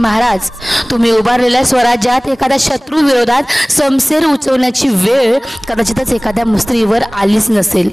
महाराज तुम्ही उभारलेल्या स्वराज्यात एखाद्या शत्रू विरोधात समसेर उचवण्याची वेळ कदाचितच एखाद्या स्त्रीवर आलीच नसेल.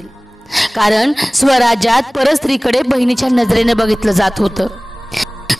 कारण स्वराज्यात परस्त्रीकडे बहिणीच्या नजरेने बघितलं जात होतं.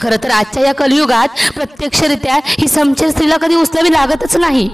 खरं तर आजच्या या कलियुगात प्रत्यक्षरित्या ही समचेर स्त्रीला कधी उचलावी लागतच नाही.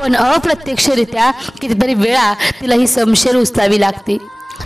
पण अप्रत्यक्षरित्या कितीतरी वेळा तिला ही समशेर उचलावी लागते.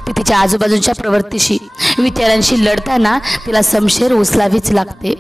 ती तिच्या आजूबाजूच्या प्रवृत्तीशी विचारांशी लढताना तिला समशेर उचलावीच लागते.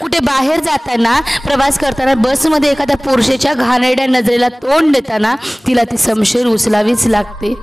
कुठे बाहेर जाताना प्रवास करताना बसमध्ये एखाद्या पुरुषाच्या घाणेरड्या नजरेला तोंड देताना तिला ती समशेर उचलावीच लागते.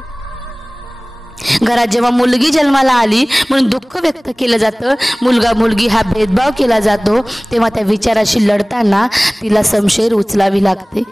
घरात जेव्हा मुलगी जन्माला आली म्हणून दुःख व्यक्त केलं जातं मुलगा मुलगी हा भेदभाव केला जातो तेव्हा त्या विचाराशी लढताना तिला समशेर उचलावी लागते.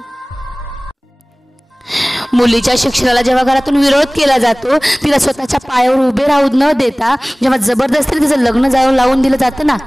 मुलीच्या शिक्षणाला जेव्हा घरातून विरोध केला जातो तिला स्वतःच्या पायावर उभे राहू न देता जेव्हा जबरदस्तीने तिचं लग्न जाऊन लावून दिलं जातं ना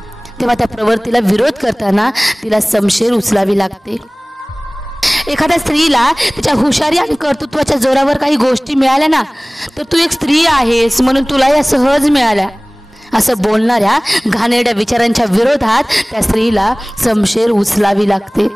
तेव्हा त्या प्रवृत्तीला विरोध करताना तिला समशेर उचलावी लागते. एखाद्या स्त्रीला तिच्या हुशारी आणि कर्तृत्वाच्या जोरावर काही गोष्टी मिळाल्या ना तर तू एक स्त्री आहेस म्हणून तुला या सहज मिळाल्या. असं बोलणाऱ्या घाणेरड्या विचारांच्या विरोधात त्या स्त्रीला समशेर उचलावी लागते.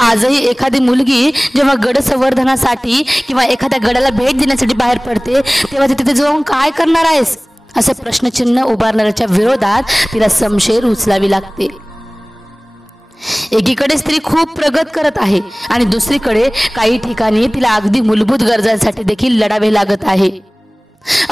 आजही एखादी मुलगी जेव्हा गड संवर्धनासाठी किंवा एखाद्या गडाला भेट देण्यासाठी बाहेर पडते तेव्हा तिथे जाऊन काय करणार आहेस? असे प्रश्नचिन्ह उभारणाऱ्याच्या विरोधात तिला समशेर उचलावी लागते. एकीकडे स्त्री खूप प्रगत करत आहे आणि दुसरीकडे काही ठिकाणी तिला अगदी मूलभूत गरजांसाठी देखील लढावे लागत आहे.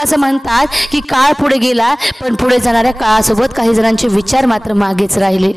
असं म्हणतात की काळ पुढे गेला पण पुढे जाणाऱ्या काळासोबत काही जणांचे विचार मात्र मागेच राहिले.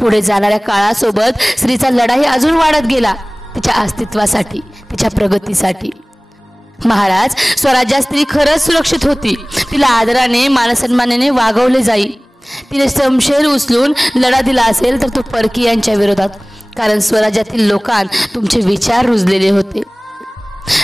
पुढे जाणाऱ्या काळासोबत स्त्रीचा लढाई अजून वाढत गेला तिच्या अस्तित्वासाठी तिच्या प्रगतीसाठी. महाराज स्वराज्यात स्त्री खरंच सुरक्षित होती. तिला आदराने मानसन्मानाने वागवले जाई. तिने समशेर उचलून लढा दिला असेल तर तो परकीयांच्या विरोधात. कारण स्वराज्यातील लोकांत तुमचे विचार रुजलेले होते.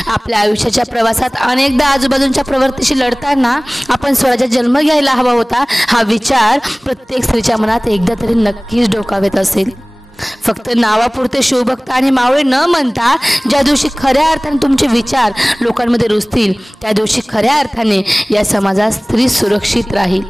आपल्या आयुष्याच्या प्रवासात अनेकदा आजूबाजूच्या प्रवृत्तीशी लढताना आपण स्वराज्यात जन्म घ्यायला हवा होता हा विचार प्रत्येक स्त्रीच्या मनात एकदा तरी नक्कीच डोकावेत असेल. फक्त नावापुरते शिवभक्त आणि मावळे न म्हणता ज्या दिवशी खऱ्या अर्थाने तुमचे विचार लोकांमध्ये रुजतील त्या दिवशी खऱ्या अर्थाने या समाजात स्त्री सुरक्षित राहील.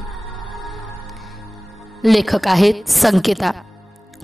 लेखक आहेत संकेता.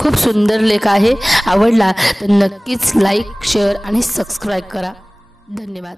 खूप सुंदर लेख आहे. आवडला तर नक्कीच लाईक शेअर आणि सबस्क्राईब करा. धन्यवाद.